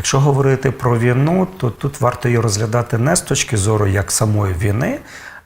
Якщо говорити про війну, то тут варто її розглядати не з точки зору як самої війни,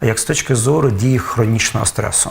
як з точки зору дії хронічного стресу.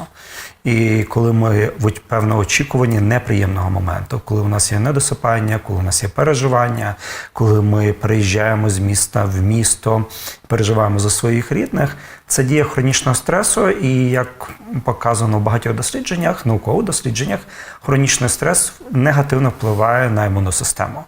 І коли ми в певному очікуванні неприємного моменту, коли у нас є недосипання, коли у нас є переживання, коли ми переїжджаємо з міста в місто, переживаємо за своїх рідних, це дія хронічного стресу, і як показано в багатьох дослідженнях, наукових дослідженнях, хронічний стрес негативно впливає на імунну систему.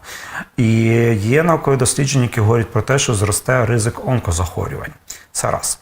І є наукові дослідження, які говорять про те, що зростає ризик онкозахворювань. Це раз.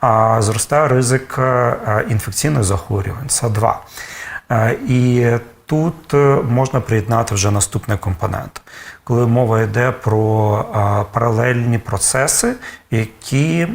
А зростає ризик е, інфекційних захворювань. Це два. Е, І тут е, можна приєднати вже наступний компонент, коли мова йде про паралельні процеси, які,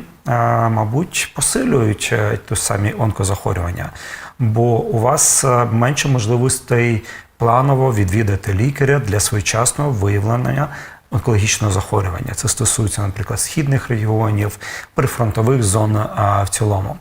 мабуть, посилюють ті самі онкозахворювання. Бо у вас менше можливостей планово відвідати лікаря для своєчасного виявлення онкологічного захворювання. Це стосується, наприклад, східних регіонів, прифронтових зон а, в цілому.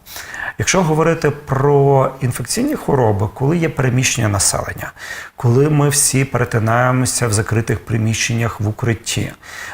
Якщо говорити про інфекційні хвороби, коли є переміщення населення, коли ми всі перетинаємося в закритих приміщеннях в укритті,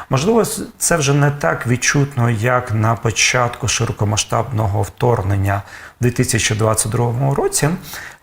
можливо, це вже не так відчутно, як на початку широкомасштабного вторгнення в 2022 році.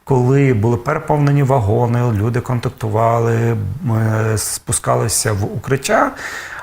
Коли були переповнені вагони, люди контактували, ми спускалися в укриття,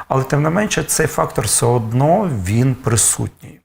але тим не менше цей фактор все одно він присутній.